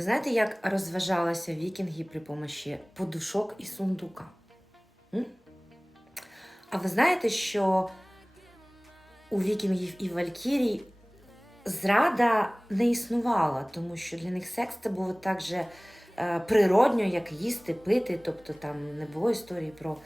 Ви знаєте, як розважалися вікінги при помощі подушок і сундука? М? А ви знаєте, що у вікінгів і валькірій зрада не існувала, тому що для них секс це було так же е, природньо, як їсти, пити, тобто там не було історії про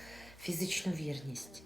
фізичну вірність.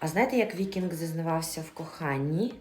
А знаєте, як вікінг зізнавався в коханні?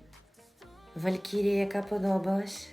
Валькірія, яка подобалась?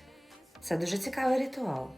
Це дуже цікавий ритуал.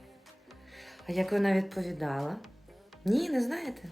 А як вона відповідала? Ні, не знаєте?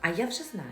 А я вже знаю.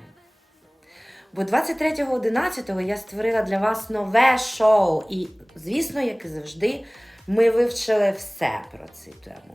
Бо 23.11 я створила для вас нове шоу. І, звісно, як і завжди, ми вивчили все про цю тему.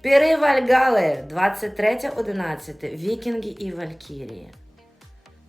Піри Вальгали, 23.11. Вікінги і Валькірії.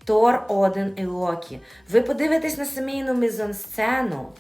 Тор, Один і Локі. Ви подивитесь на сімейну мізансцену,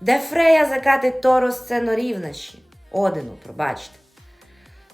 де Фрея закатить Тору сцену рівнощі. Одину, пробачте.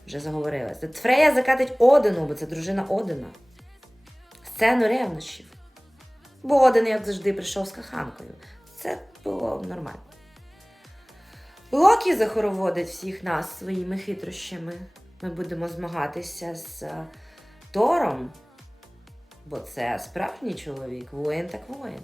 Вже заговорилася. Фрея закатить Одину, бо це дружина Одина. Сцену ревнощів. Бо Один, як завжди, прийшов з коханкою. Це було нормально. Локі захороводить всіх нас своїми хитрощами. Ми будемо змагатися з е, Тором, бо це справжній чоловік, воїн так воїн.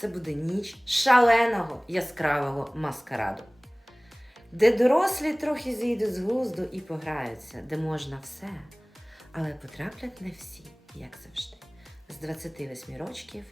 Це буде ніч шаленого яскравого маскараду, де дорослі трохи зійдуть з глузду і пограються, де можна все, але потраплять не всі, як завжди. З 28 рочків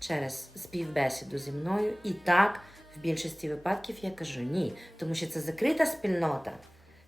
через співбесіду зі мною і так в більшості випадків я кажу ні, тому що це закрита спільнота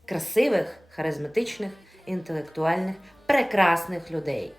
красивих, харизматичних, інтелектуальних, прекрасних людей,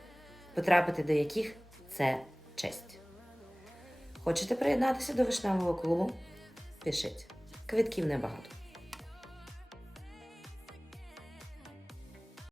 потрапити до яких це честь. Хочете приєднатися до вишневого клубу? Пишіть. Квитків небагато.